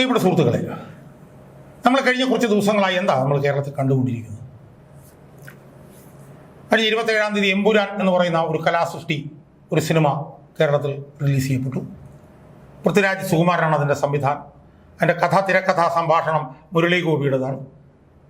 പ്രിയപ്പെട്ട സുഹൃത്തുക്കളെ നമ്മൾ കഴിഞ്ഞ കുറച്ച് ദിവസങ്ങളായി എന്താ നമ്മൾ കേരളത്തിൽ കണ്ടുകൊണ്ടിരിക്കുന്നത്? കഴിഞ്ഞ ഇരുപത്തേഴാം തീയതി എമ്പുരാൻ എന്ന് പറയുന്ന ഒരു കലാസൃഷ്ടി ഒരു സിനിമ കേരളത്തിൽ റിലീസ് ചെയ്യപ്പെട്ടു. പൃഥ്വിരാജ് സുകുമാരനാണ് അതിന്റെ സംവിധാനം അതിന്റെ കഥ തിരക്കഥാ സംഭാഷണം മുരളി ഗോപിയുടേതാണ്.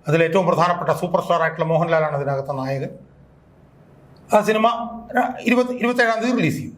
അതിൽ ഏറ്റവും പ്രധാനപ്പെട്ട സൂപ്പർ സ്റ്റാർ ആയിട്ടുള്ള മോഹൻലാലാണ് അതിനകത്തെ നായകൻ. ആ സിനിമ ഇരുപത്തി ഇരുപത്തേഴാം തീയതി റിലീസ് ചെയ്യും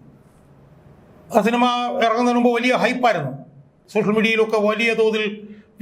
ആ സിനിമ ഇറങ്ങുന്നതിന് മുമ്പ് വലിയ ഹൈപ്പായിരുന്നു സോഷ്യൽ മീഡിയയിലൊക്കെ വലിയ തോതിൽ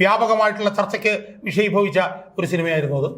വ്യാപകമായിട്ടുള്ള ചർച്ചയ്ക്ക് വിഷയീഭവിച്ച ഒരു സിനിമയായിരുന്നു അത്.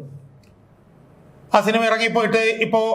ആ സിനിമ ഇറങ്ങിപ്പോയിട്ട് ഇപ്പോൾ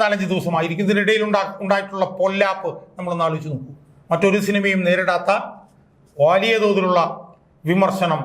നാലഞ്ച് ദിവസമായിരിക്കും. ഇതിനിടയിൽ ഉണ്ടാ ഉണ്ടായിട്ടുള്ള പൊല്ലാപ്പ് നമ്മളൊന്ന് ആലോചിച്ച് നോക്കൂ. മറ്റൊരു സിനിമയും നേരിടാത്ത വലിയ തോതിലുള്ള വിമർശനം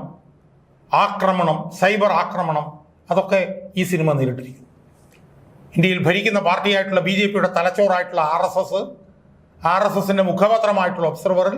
ആക്രമണം സൈബർ ആക്രമണം അതൊക്കെ ഈ സിനിമ നേരിട്ടിരിക്കുന്നു. ഇന്ത്യയിൽ ഭരിക്കുന്ന പാർട്ടിയായിട്ടുള്ള ബി ജെ പിയുടെ തലച്ചോറായിട്ടുള്ള R S S R S എസിന്റെ മുഖപത്രമായിട്ടുള്ള ഒബ്സർവറിൽ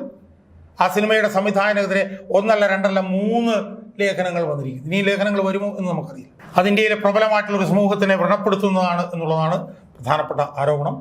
ആ സിനിമയുടെ സംവിധായകനെതിരെ ഒന്നല്ല രണ്ടല്ല മൂന്ന് ലേഖനങ്ങൾ വന്നിരിക്കുന്നു. ഇനി ലേഖനങ്ങൾ വരുമോ എന്ന് നമുക്കറിയില്ല. അത് ഇന്ത്യയിലെ പ്രബലമായിട്ടുള്ള ഒരു സമൂഹത്തിനെ വ്രണപ്പെടുത്തുന്നതാണ് എന്നുള്ളതാണ് പ്രധാനപ്പെട്ട ആരോപണം.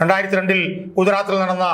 രണ്ടായിരത്തി രണ്ടിൽ ഗുജറാത്തിൽ നടന്ന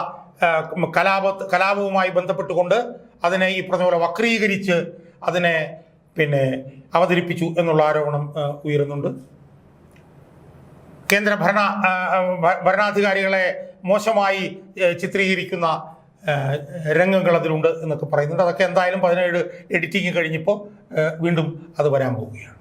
കലാപ കലാപവുമായി ബന്ധപ്പെട്ടുകൊണ്ട് അതിനെ ഈ പറഞ്ഞ പോലെ വക്രീകരിച്ച് അതിനെ പിന്നെ അവതരിപ്പിച്ചു എന്നുള്ള ആരോപണം ഉയരുന്നുണ്ട്. കേന്ദ്ര ഭരണ ഭരണാധികാരികളെ മോശമായി ചിത്രീകരിക്കുന്ന രംഗങ്ങൾ അതിലുണ്ട് എന്നൊക്കെ പറയുന്നുണ്ട്. അതൊക്കെ എന്തായാലും പതിനേഴ് എഡിറ്റിംഗ് കഴിഞ്ഞപ്പോൾ വീണ്ടും അത് വരാൻ പോവുകയാണ്.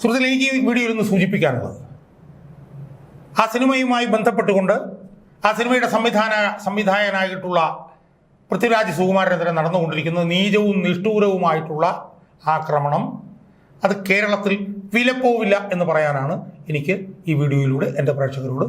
സുഹൃത്തിൽ എനിക്ക് ഈ വീഡിയോയിൽ ഒന്ന് സൂചിപ്പിക്കാനുള്ളത്. ആ സിനിമയുമായി ബന്ധപ്പെട്ടുകൊണ്ട് ആ സിനിമയുടെ സംവിധാന സംവിധായകനായിട്ടുള്ള പൃഥ്വിരാജ് സുകുമാരനെതിരെ നടന്നുകൊണ്ടിരിക്കുന്ന നീചവും നിഷ്ഠൂരവുമായിട്ടുള്ള ആക്രമണം അത് കേരളത്തിൽ വിലപ്പോവില്ല എന്ന് പറയാനാണ് എനിക്ക് ഈ വീഡിയോയിലൂടെ എന്റെ പ്രേക്ഷകരോട്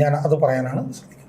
ഞാൻ അത് പറയാനാണ് ശ്രദ്ധിക്കുന്നത്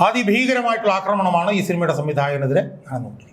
അതിഭീകരമായിട്ടുള്ള ആക്രമണമാണ് ഈ സിനിമയുടെ സംവിധായകനെതിരെ നടന്നുകൊണ്ടിരിക്കുന്നത്.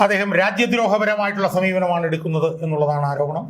അദ്ദേഹം രാജ്യദ്രോഹപരമായിട്ടുള്ള സമീപനമാണ് എടുക്കുന്നത് എന്നുള്ളതാണ് ആരോപണം.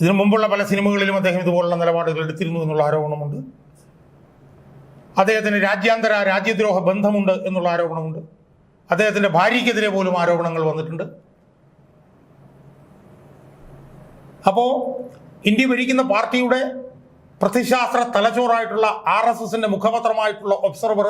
ഇതിനു മുമ്പുള്ള പല സിനിമകളിലും അദ്ദേഹം ഇതുപോലുള്ള നിലപാടുകൾ എടുത്തിരുന്നു എന്നുള്ള ആരോപണമുണ്ട്. അദ്ദേഹത്തിന് രാജ്യാന്തര രാജ്യദ്രോഹ ബന്ധമുണ്ട് എന്നുള്ള ആരോപണമുണ്ട്. അദ്ദേഹത്തിന്റെ ഭാര്യയ്ക്കെതിരെ പോലും ആരോപണങ്ങൾ വന്നിട്ടുണ്ട്. അപ്പോൾ ഇന്ത്യ ഭരിക്കുന്ന പാർട്ടിയുടെ പ്രതിശാസ്ത്ര തലച്ചോറായിട്ടുള്ള ആർ എസ് എസിന്റെ മുഖപത്രമായിട്ടുള്ള ഒബ്സർവർ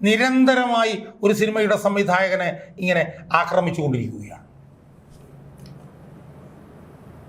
നിരന്തരമായി ഒരു സിനിമയുടെ സംവിധായകനെ ഇങ്ങനെ ആക്രമിച്ചുകൊണ്ടിരിക്കുകയാണ്.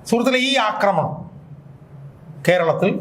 സുഹൃത്തുക്കളെ ഈ ആക്രമണം കേരളത്തിൽ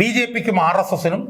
ബി ജെ പിക്കും ആർ എസ് എസിനും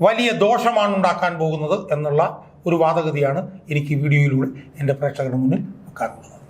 വലിയ ദോഷമാണ് ഉണ്ടാക്കാൻ പോകുന്നത് എന്നുള്ള ഒരു വാദഗതിയാണ് എനിക്ക് വീഡിയോയിലൂടെ എന്റെ പ്രേക്ഷകരുടെ മുന്നിൽ വെക്കാറുള്ളത്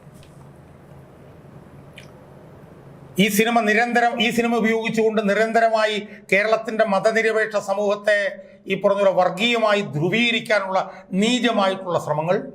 ഈ സിനിമ നിരന്തരം ഈ സിനിമ ഉപയോഗിച്ചുകൊണ്ട് നിരന്തരമായി കേരളത്തിന്റെ മതനിരപേക്ഷ സമൂഹത്തെ ഈ പറഞ്ഞ വർഗീയമായി ധ്രുവീകരിക്കാനുള്ള നീചമായിട്ടുള്ള ശ്രമങ്ങൾ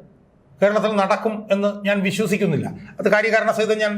കേരളത്തിൽ നടക്കും എന്ന് ഞാൻ വിശ്വസിക്കുന്നില്ല. അത് കാര്യകാരണ സഹിതം ഞാൻ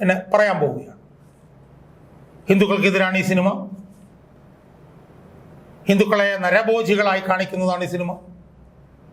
പിന്നെ പറയാൻ പോവുകയാണ്. ഹിന്ദുക്കൾക്കെതിരാണ് ഈ സിനിമ. ഹിന്ദുക്കളെ നരഭോജികളായി കാണിക്കുന്നതാണ് ഈ സിനിമ.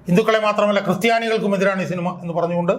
ഹിന്ദുക്കളെ മാത്രമല്ല ക്രിസ്ത്യാനികൾക്കും എതിരാണ് ഈ സിനിമ എന്ന് പറഞ്ഞുകൊണ്ട്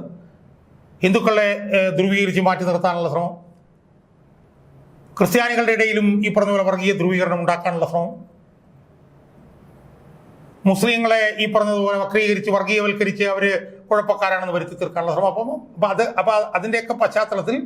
ഹിന്ദുക്കളെ ധ്രുവീകരിച്ച് മാറ്റി നിർത്താനുള്ള ശ്രമം. ക്രിസ്ത്യാനികളുടെ ഇടയിലും ഈ പറഞ്ഞ വർഗീയ ധ്രുവീകരണം ഉണ്ടാക്കാനുള്ള ശ്രമം? മുസ്ലിങ്ങളെ ഈ പറഞ്ഞതുപോലെ വക്രീകരിച്ച് വർഗീയവൽക്കരിച്ച് അവർ കുഴപ്പക്കാരാണെന്ന് വരുത്തി തീർക്കാനുള്ള ശ്രമം. അപ്പം അപ്പം അത് അപ്പം അതിന്റെയൊക്കെ പശ്ചാത്തലത്തിൽ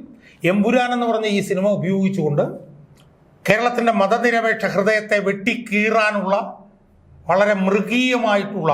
എമ്പുരാൻ എന്ന് പറഞ്ഞ ഈ സിനിമ ഉപയോഗിച്ചുകൊണ്ട് കേരളത്തിന്റെ മതനിരപേക്ഷ ഹൃദയത്തെ വെട്ടിക്കീറാനുള്ള വളരെ മൃഗീയമായിട്ടുള്ള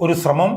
ഒരു ശ്രമം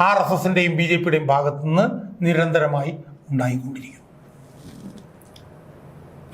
ആർ എസ് എസിന്റെയും ബി ജെ പിയുടെയും ഭാഗത്തുനിന്ന് നിരന്തരമായി ഉണ്ടായിക്കൊണ്ടിരിക്കുന്നു.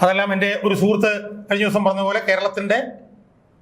അതെല്ലാം എന്റെ ഒരു സുഹൃത്ത് കഴിഞ്ഞ ദിവസം പറഞ്ഞ പോലെ കേരളത്തിന്റെ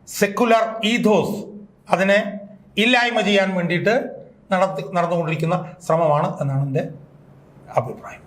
സെക്കുലർ ഈഥോസ് അതിനെ ഇല്ലായ്മ ചെയ്യാൻ വേണ്ടിയിട്ട് നടത്തി നടന്നുകൊണ്ടിരിക്കുന്ന ശ്രമമാണ് എന്നാണ് എന്റെ അഭിപ്രായം.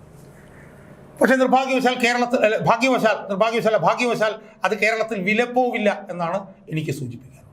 പക്ഷേ നിർഭാഗ്യവശാൽ കേരളത്തിൽ ഭാഗ്യവശാൽ നിർഭാഗ്യവശാൽ ഭാഗ്യവശാൽ അത് കേരളത്തിൽ വിലപ്പോവില്ല എന്നാണ് എനിക്ക് സൂചിപ്പിക്കുന്നത്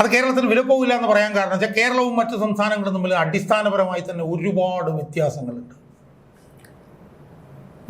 അത് കേരളത്തിൽ വിലപ്പോവില്ല എന്ന് പറയാൻ കാരണം വെച്ചാൽ കേരളവും മറ്റു സംസ്ഥാനങ്ങളും തമ്മിൽ അടിസ്ഥാനപരമായി തന്നെ ഒരുപാട് വ്യത്യാസങ്ങളുണ്ട്.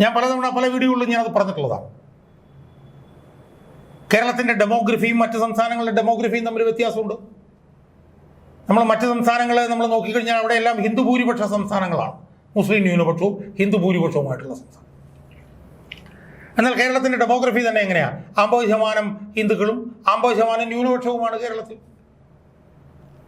ഞാൻ പലതവണ പല വീഡിയോകളിലും ഞാനത് പറഞ്ഞിട്ടുള്ളതാണ്. കേരളത്തിന്റെ ഡെമോഗ്രഫിയും മറ്റ് സംസ്ഥാനങ്ങളുടെ ഡെമോഗ്രഫിയും തമ്മിൽ വ്യത്യാസമുണ്ട്. നമ്മൾ മറ്റ് സംസ്ഥാനങ്ങളെ നമ്മൾ നോക്കിക്കഴിഞ്ഞാൽ അവിടെ എല്ലാം ഹിന്ദു ഭൂരിപക്ഷ സംസ്ഥാനങ്ങളാണ്. മുസ്ലിം ന്യൂനപക്ഷവും ഹിന്ദു ഭൂരിപക്ഷവുമായിട്ടുള്ള സംസ്ഥാനം. എന്നാൽ കേരളത്തിന്റെ ഡെമോഗ്രഫി തന്നെ എങ്ങനെയാണ് അമ്പത് ശതമാനം ഹിന്ദുക്കളും അമ്പത് ശതമാനം ന്യൂനപക്ഷവുമാണ് കേരളത്തിൽ.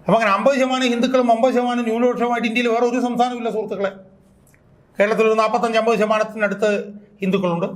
അപ്പം അങ്ങനെ അമ്പത് ശതമാനം ഹിന്ദുക്കളും അമ്പത് ശതമാനം ന്യൂനപക്ഷവുമായിട്ട് ഇന്ത്യയിൽ വേറെ ഒരു സംസ്ഥാനമില്ല സുഹൃത്തുക്കളെ. കേരളത്തിൽ ഒരു നാൽപ്പത്തഞ്ച് അമ്പത് ശതമാനത്തിനടുത്ത് ഹിന്ദുക്കളുണ്ട്.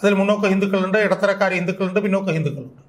അതിൽ മുന്നോക്ക ഹിന്ദുക്കളുണ്ട് ഇടത്തരക്കാർ ഹിന്ദുക്കളുണ്ട് പിന്നോക്ക ഹിന്ദുക്കളുണ്ട്.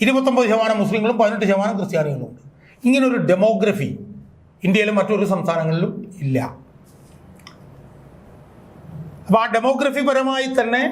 ഇരുപത്തൊമ്പത് ശതമാനം മുസ്ലിങ്ങളും പതിനെട്ട് ശതമാനം ക്രിസ്ത്യാനികളും ഉണ്ട് ഇങ്ങനെ ഒരു ഡെമോഗ്രഫി ഇന്ത്യയിലും മറ്റൊരു സംസ്ഥാനങ്ങളിലും ഇല്ല. അപ്പോൾ ആ ഡെമോഗ്രഫി പരമായി തന്നെ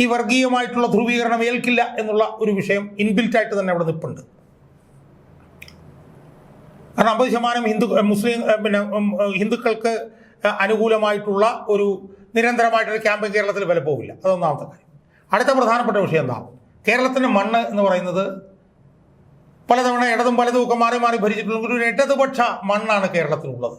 ഈ വർഗീയമായിട്ടുള്ള ധ്രുവീകരണം ഏൽക്കില്ല എന്നുള്ള ഒരു വിഷയം ഇൻബിൽറ്റ് ആയിട്ട് തന്നെ അവിടെ നിൽപ്പുണ്ട് കാരണം അമ്പത് ശതമാനം ഹിന്ദു മുസ്ലിം പിന്നെ ഹിന്ദുക്കൾക്ക് അനുകൂലമായിട്ടുള്ള ഒരു നിരന്തരമായിട്ടൊരു ക്യാമ്പ് കേരളത്തിൽ വില പോകില്ല അതൊന്നാമത്തെ കാര്യം. അടുത്ത പ്രധാനപ്പെട്ട വിഷയം എന്താ? കേരളത്തിന്റെ മണ്ണ് എന്ന് പറയുന്നത് പലതവണ ഇടതും പലതും ഒക്കെ മാറി മാറി ഭരിച്ചിട്ടുള്ള ഒരു ഇടതുപക്ഷ മണ്ണാണ് കേരളത്തിലുള്ളത്.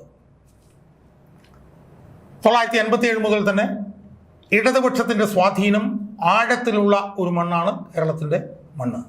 തൊള്ളായിരത്തി എൺപത്തി ഏഴ് മുതൽ തന്നെ ഇടതുപക്ഷത്തിന്റെ സ്വാധീനം ആഴത്തിലുള്ള ഒരു മണ്ണാണ് കേരളത്തിന്റെ മണ്ണ്.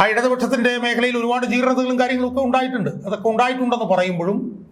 ആ ഇടതുപക്ഷത്തിന്റെ മേഖലയിൽ ഒരുപാട് ജീർണതകളും കാര്യങ്ങളും ഒക്കെ ഉണ്ടായിട്ടുണ്ട്. അതൊക്കെ ഉണ്ടായിട്ടുണ്ടെന്ന് പറയുമ്പോഴും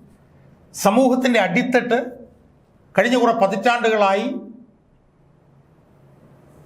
സമൂഹത്തിന്റെ അടിത്തട്ട് കഴിഞ്ഞ കുറേ പതിറ്റാണ്ടുകളായി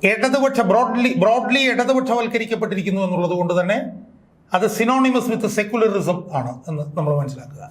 ഇടതുപക്ഷ ബ്രോഡ്ലി ബ്രോഡ്ലി ഇടതുപക്ഷവൽക്കരിക്കപ്പെട്ടിരിക്കുന്നു എന്നുള്ളത് കൊണ്ട് തന്നെ അത് സിനോണിമസ് വിത്ത് സെക്യുലറിസം ആണ് എന്ന് നമ്മൾ മനസ്സിലാക്കുക.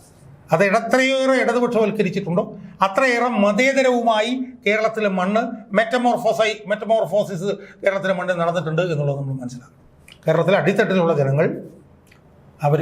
അത് എത്രയേറെ ഇടതുപക്ഷവൽക്കരിച്ചിട്ടുണ്ടോ അത്രയേറെ മതേതരവുമായി കേരളത്തിലെ മണ്ണ് മെറ്റമോർഫോസൈ മെറ്റമോർഫോസിസ് കേരളത്തിലെ മണ്ണിൽ നടന്നിട്ടുണ്ട് എന്നുള്ളത് നമ്മൾ മനസ്സിലാക്കണം. കേരളത്തിലെ അടിത്തട്ടിലുള്ള ജനങ്ങൾ അവർ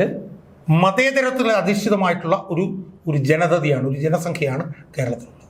മതേതരത്തിൽ അധിഷ്ഠിതമായിട്ടുള്ള ഒരു ഒരു ജനതയാണ് ഒരു ജനസംഖ്യയാണ് കേരളത്തിലുള്ളത്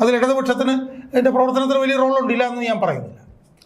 അതിൽ ഇടതുപക്ഷത്തിന് എന്റെ പ്രവർത്തനത്തിന് വലിയ റോളുണ്ടില്ല എന്ന് ഞാൻ പറയുന്നില്ല.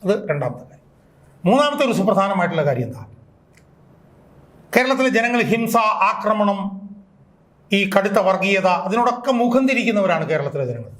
അത് രണ്ടാമത്തെ കാര്യം. മൂന്നാമത്തെ ഒരു സുപ്രധാനമായിട്ടുള്ള കാര്യം എന്താ? കേരളത്തിലെ ജനങ്ങൾ ഹിംസ ആക്രമണം ഈ കടുത്ത വർഗീയത അതിനോടൊക്കെ മുഖം തിരിക്കുന്നവരാണ് കേരളത്തിലെ ജനങ്ങൾ.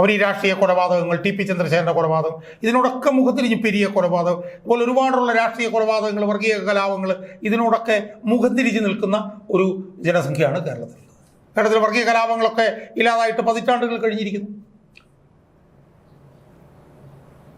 അവർ ഈ രാഷ്ട്രീയ കൊലപാതകങ്ങൾ ടി പി ചന്ദ്രശേഖരന്റെ കൊലപാതകം ഇതിനോടൊക്കെ മുഖത്തിരിഞ്ഞ് പെരിയ കൊലപാതകം അതുപോലെ ഒരുപാടുള്ള രാഷ്ട്രീയ കൊലപാതകങ്ങൾ വർഗീയ കലാപങ്ങൾ ഇതിനോടൊക്കെ മുഖത്തിരിച്ച് നിൽക്കുന്ന ഒരു ജനസംഖ്യയാണ് കേരളത്തിൽ. കേരളത്തിലെ വർഗീയ കലാപങ്ങളൊക്കെ ഇല്ലാതായിട്ട് പതിറ്റാണ്ടുകൾ കഴിഞ്ഞിരിക്കുന്നു.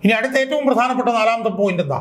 ഇനി അടുത്ത ഏറ്റവും പ്രധാനപ്പെട്ട നാലാമത്തെ പോയിന്റ് എന്താ?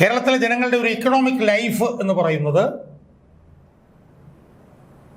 കേരളത്തിലെ ജനങ്ങളുടെ ഒരു ഇക്കണോമിക് ലൈഫ് എന്ന് പറയുന്നത്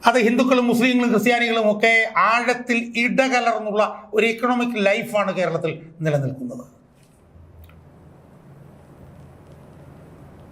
അത് ഹിന്ദുക്കളും മുസ്ലിങ്ങളും ക്രിസ്ത്യാനികളും ഒക്കെ ആഴത്തിൽ ഇടകലർന്നുള്ള ഒരു ഇക്കണോമിക് ലൈഫാണ് കേരളത്തിൽ നിലനിൽക്കുന്നത്.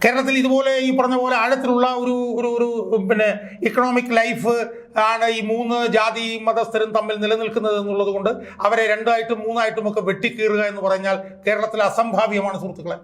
കേരളത്തിൽ ഇതുപോലെ ഈ പറഞ്ഞ പോലെ ആഴത്തിലുള്ള ഒരു ഒരു ഒരു പിന്നെ ഇക്കണോമിക് ലൈഫ് ആണ് ഈ മൂന്ന് ജാതി മതസ്ഥരും തമ്മിൽ നിലനിൽക്കുന്നത് എന്നുള്ളത് കൊണ്ട് അവരെ രണ്ടായിട്ടും മൂന്നായിട്ടും ഒക്കെ വെട്ടിക്കീറുക എന്ന് പറഞ്ഞാൽ കേരളത്തിൽ അസംഭാവ്യമാണ് സുഹൃത്തുക്കളെ.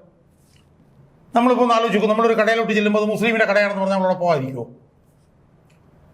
നമ്മളിപ്പോൾ ഒന്ന് ആലോചിക്കും. നമ്മളൊരു കടയിലോട്ട് ചെല്ലുമ്പോൾ അത് മുസ്ലിമിന്റെ കടയാണെന്ന് പറഞ്ഞാൽ നമ്മളവിടെ പോകാതിരിക്കുമോ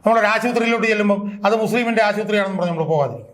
നമ്മളൊരു ആശുപത്രിയിലോട്ട് ചെല്ലുമ്പോൾ അത് മുസ്ലിമിന്റെ ആശുപത്രിയാണെന്ന് പറഞ്ഞ് നമ്മൾ പോകാതിരിക്കും.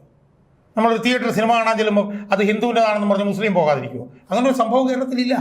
നമ്മളൊരു തിയേറ്റർ സിനിമ കാണാൻ ചെല്ലുമ്പോൾ അത് ഹിന്ദുവിന്റെതാണെന്ന് പറഞ്ഞ് മുസ്ലിം പോകാതിരിക്കുമോ അങ്ങനെ ഒരു സംഭവം കേരളത്തിലില്ല.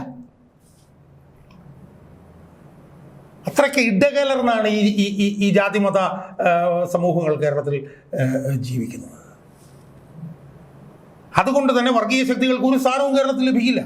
അത്രയ്ക്ക് ഇടകലർന്നാണ് ഈ ഈ ഈ ജാതിമത സമൂഹങ്ങൾ കേരളത്തിൽ ജീവിക്കുന്നത്. അതുകൊണ്ട് തന്നെ വർഗീയ ശക്തികൾക്ക് ഒരു സ്ഥാനവും കേരളത്തിൽ ലഭിക്കില്ല.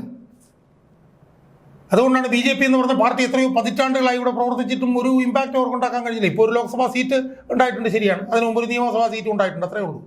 അതുകൊണ്ടാണ് ബി ജെ പി എന്ന് പറഞ്ഞ പാർട്ടി എത്രയോ പതിറ്റാണ്ടുകളായി ഇവിടെ പ്രവർത്തിച്ചിട്ടും ഒരു ഇമ്പാക്റ്റ് അവർക്ക് ഉണ്ടാക്കാൻ കഴിഞ്ഞില്ല ഇപ്പോൾ ഒരു ലോക്സഭാ സീറ്റ് ഉണ്ടായിട്ടുണ്ട് ശരിയാണ്. അതിന് മുമ്പ് ഒരു നിയമസഭാ സീറ്റ് ഉണ്ടായിട്ടുണ്ട്. അത്രേ ഉള്ളൂ.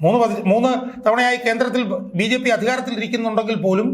മൂന്ന് പതി മൂന്ന് തവണയായി കേന്ദ്രത്തിൽ ബി ജെ പി അധികാരത്തിൽ ഇരിക്കുന്നുണ്ടെങ്കിൽ പോലും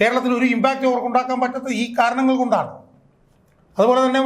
കേരളത്തിൽ ഒരു ഇമ്പാക്റ്റ് അവർക്ക് ഉണ്ടാക്കാൻ പറ്റാത്ത ഈ കാരണങ്ങൾ കൊണ്ടാണ്. അതുപോലെ തന്നെ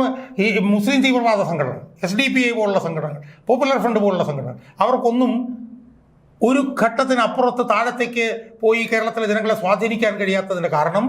ഈ മുസ്ലിം തീവ്രവാദ സംഘടനകൾ എസ് ഡി പി ഐ പോലുള്ള സംഘടനകൾ പോപ്പുലർ ഫ്രണ്ട് പോലുള്ള സംഘടനകൾ അവർക്കൊന്നും ഒരു ഘട്ടത്തിനപ്പുറത്ത് താഴത്തേക്ക് പോയി കേരളത്തിലെ ജനങ്ങളെ സ്വാധീനിക്കാൻ കഴിയാത്തതിന്റെ കാരണം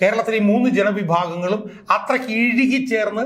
കേരളത്തിലെ മൂന്ന് ജനവിഭാഗങ്ങളും അത്രയ്ക്ക് ഇഴുകിച്ചേർന്ന്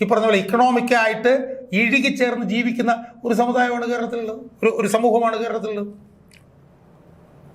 ഈ പറഞ്ഞ പോലെ ഇക്കണോമിക്കായിട്ട് ഇഴുകിച്ചേർന്ന് ജീവിക്കുന്ന ഒരു സമുദായമാണ് കേരളത്തിലുള്ളത്. ഒരു ഒരു സമൂഹമാണ് കേരളത്തിലുള്ളത്.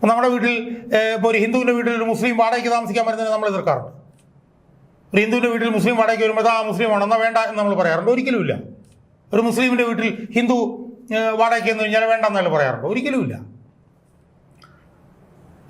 നമ്മുടെ വീട്ടിൽ ഇപ്പോൾ ഒരു ഹിന്ദുവിന്റെ വീട്ടിൽ ഒരു മുസ്ലിം വാടകയ്ക്ക് താമസിക്കാൻ വരുന്നതിന് നമ്മൾ എതിർക്കാറുണ്ട്. ഒരു ഹിന്ദുവിന്റെ വീട്ടിൽ മുസ്ലിം വാടകയ്ക്ക് വരുമ്പോൾ ആ മുസ്ലിമാണ് എന്നാൽ വേണ്ട എന്ന് നമ്മൾ പറയാറുണ്ട്. ഒരിക്കലുമില്ല ഒരു മുസ്ലിമിന്റെ വീട്ടിൽ ഹിന്ദു വാടകയ്ക്ക് എന്ന് കഴിഞ്ഞാൽ വേണ്ട എന്നല്ല പറയാറുണ്ട്. ഒരിക്കലുമില്ല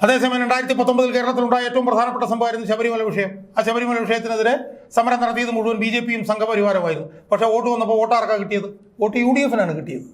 അതേസമയം രണ്ടായിരത്തി പത്തൊമ്പതിൽ കേരളത്തിലുണ്ടായ ഏറ്റവും പ്രധാനപ്പെട്ട സംഭവമായിരുന്നു ശബരിമല വിഷയം. ആ ശബരിമല വിഷയത്തിനെതിരെ സമരം നടത്തിയത് മുഴുവൻ ബി ജെ പിയും സംഘപരിവാരമായിരുന്നു പക്ഷേ വോട്ട് വന്നപ്പോൾ വോട്ട് ആർക്കാണ് കിട്ടിയത്? വോട്ട് യു ഡി എഫിനാണ് കിട്ടിയത്.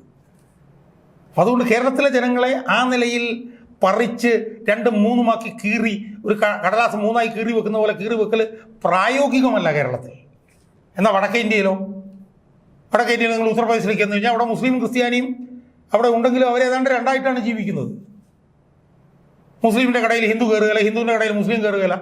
അതുകൊണ്ട് കേരളത്തിലെ ജനങ്ങളെ ആ നിലയിൽ പറിച്ച് രണ്ടും മൂന്നുമാക്കി കീറി ഒരു കടലാസ് മൂന്നായി കീറി വെക്കുന്ന പോലെ കീറി വെക്കൽ പ്രായോഗികമല്ല കേരളത്തിൽ. എന്നാൽ വടക്കേ ഇന്ത്യയിലോ? വടക്കേ ഇന്ത്യയിൽ നിങ്ങൾ ഉത്തർപ്രദേശിലേക്ക് എന്ന് കഴിഞ്ഞാൽ അവിടെ മുസ്ലിം ക്രിസ്ത്യാനിയും അവിടെ ഉണ്ടെങ്കിലും അവരേതാണ്ട് രണ്ടായിട്ടാണ് ജീവിക്കുന്നത്. മുസ്ലിമിന്റെ കടയിൽ ഹിന്ദു കയറുകയില്ല ഹിന്ദുവിന്റെ കടയിൽ മുസ്ലിം കയറുകയില്ല.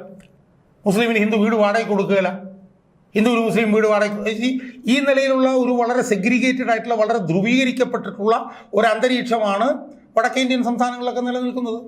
മുസ്ലിമിന് ഹിന്ദു വീട് വാടകയ്ക്ക് കൊടുക്കുകയില്ല. ഒരു മുസ്ലിം വീട് വാടക ഈ നിലയിലുള്ള ഒരു വളരെ സെഗ്രിഗേറ്റഡ് ആയിട്ടുള്ള വളരെ ധ്രുവീകരിക്കപ്പെട്ടിട്ടുള്ള ഒരു അന്തരീക്ഷമാണ് വടക്കേ ഇന്ത്യൻ സംസ്ഥാനങ്ങളിലൊക്കെ നിലനിൽക്കുന്നത്.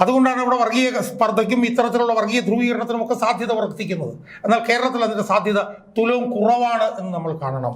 അതുകൊണ്ടാണ് ഇവിടെ വർഗീയ സ്പർദ്ധയ്ക്കും ഇത്തരത്തിലുള്ള വർഗീയ ധ്രുവീകരണത്തിനും ഒക്കെ സാധ്യത വർദ്ധിക്കുന്നത്. എന്നാൽ കേരളത്തിൽ അതിന്റെ സാധ്യത തുലവും കുറവാണ് എന്ന് നമ്മൾ കാണണം.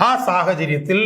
ആ സാഹചര്യത്തിൽ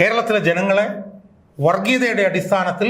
കേരളത്തിലെ ജനങ്ങളെ വർഗീയതയുടെ അടിസ്ഥാനത്തിൽ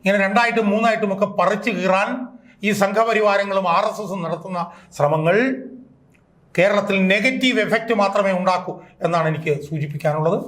ഇങ്ങനെ രണ്ടായിട്ടും മൂന്നായിട്ടും ഒക്കെ പറിച്ചു കീറാൻ ഈ സംഘപരിവാരങ്ങളും ആർ എസ് എസും നടത്തുന്ന ശ്രമങ്ങൾ കേരളത്തിൽ നെഗറ്റീവ് എഫക്റ്റ് മാത്രമേ ഉണ്ടാക്കൂ എന്നാണ് എനിക്ക് സൂചിപ്പിക്കാനുള്ളത്.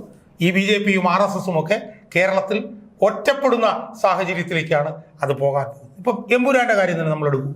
ഈ ബി ജെ പിയും ആർ എസ് എസും ഒക്കെ കേരളത്തിൽ ഒറ്റപ്പെടുന്ന സാഹചര്യത്തിലേക്കാണ് അത് പോകാൻ ഇപ്പം എമ്പുരാന്റെ കാര്യം തന്നെ നമ്മൾ എടുക്കും.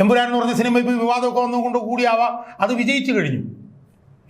എമ്പുരാൻ എന്ന് പറഞ്ഞ സിനിമ ഇപ്പോൾ വിവാദമൊക്കെ വന്നുകൊണ്ട് കൂടിയാവാം. അത് വിജയിച്ചു കഴിഞ്ഞു.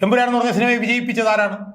എമ്പുരാൻ എന്ന് പറഞ്ഞ സിനിമയെ വിജയിപ്പിച്ചത് ആരാണ്?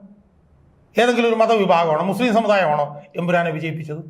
ഏതെങ്കിലും ഒരു മതവിഭാഗമാണോ മുസ്ലിം സമുദായമാണോ എമ്പുരാനെ വിജയിപ്പിച്ചത്?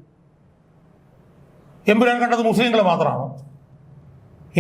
എമ്പുരാൻ കണ്ടത് മുസ്ലിങ്ങൾ മാത്രമാണോ?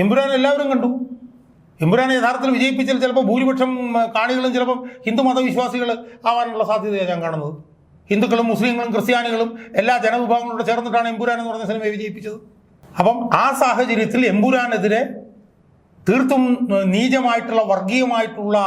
എമ്പുരാൻ എല്ലാവരും കണ്ടു. എമ്പുരാനെ യഥാർത്ഥത്തിൽ വിജയിപ്പിച്ചാൽ ചിലപ്പോൾ ഭൂരിപക്ഷം കാണികളും ചിലപ്പം ഹിന്ദു മതവിശ്വാസികൾ ആവാനുള്ള സാധ്യതയാണ് ഞാൻ കാണുന്നത്. ഹിന്ദുക്കളും മുസ്ലിങ്ങളും ക്രിസ്ത്യാനികളും എല്ലാ ജനവിഭാഗങ്ങളോട് ചേർന്നിട്ടാണ് എമ്പുരാൻ എന്ന് പറഞ്ഞ സിനിമയെ വിജയിപ്പിച്ചത്. അപ്പം ആ സാഹചര്യത്തിൽ എമ്പുരാനെതിരെ തീർത്തും നീചമായിട്ടുള്ള വർഗീയമായിട്ടുള്ള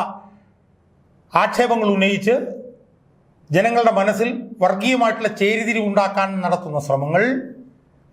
ആക്ഷേപങ്ങൾ ഉന്നയിച്ച് ജനങ്ങളുടെ മനസ്സിൽ വർഗീയമായിട്ടുള്ള ചേരിതിരിവ് ഉണ്ടാക്കാൻ നടത്തുന്ന ശ്രമങ്ങൾ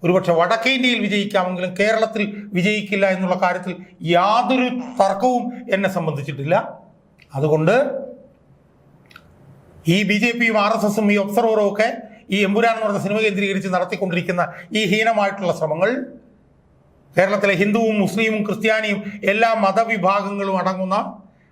ഒരുപക്ഷെ വടക്കേ ഇന്ത്യയിൽ വിജയിക്കാമെങ്കിലും കേരളത്തിൽ വിജയിക്കില്ല എന്നുള്ള കാര്യത്തിൽ യാതൊരു തർക്കവും എന്നെ സംബന്ധിച്ചിട്ടില്ല. അതുകൊണ്ട് ഈ ബി ജെ പിയും ആർ എസ് എസും ഈ ഒബ്സർവറും ഒക്കെ ഈ എമ്പുരാൻ എന്ന് പറഞ്ഞ സിനിമ കേന്ദ്രീകരിച്ച് നടത്തിക്കൊണ്ടിരിക്കുന്ന ഈ ഹീനമായിട്ടുള്ള ശ്രമങ്ങൾ കേരളത്തിലെ ഹിന്ദുവും മുസ്ലിമും ക്രിസ്ത്യാനിയും എല്ലാ മതവിഭാഗങ്ങളും അടങ്ങുന്ന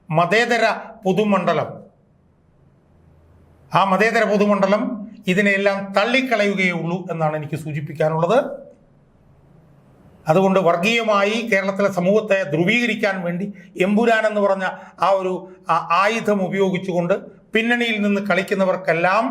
മതേതര പൊതുമണ്ഡലം ആ മതേതര പൊതുമണ്ഡലം തള്ളിക്കളയുകയേ ഉള്ളൂ എന്നാണ് എനിക്ക് സൂചിപ്പിക്കാനുള്ളത്. അതുകൊണ്ട് വർഗീയമായി കേരളത്തിലെ സമൂഹത്തെ ധ്രുവീകരിക്കാൻ വേണ്ടി എമ്പുരാൻ എന്ന് പറഞ്ഞ ആ ഒരു ആയുധം ഉപയോഗിച്ചുകൊണ്ട് പിന്നണിയിൽ നിന്ന് കളിക്കുന്നവർക്കെല്ലാം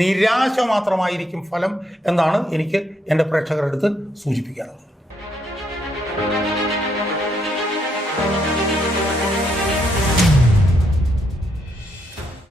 നിരാശ മാത്രമായിരിക്കും ഫലം എന്നാണ് എനിക്ക് എന്റെ പ്രേക്ഷകരുടെ അടുത്ത് സൂചിപ്പിക്കാനുള്ളത്.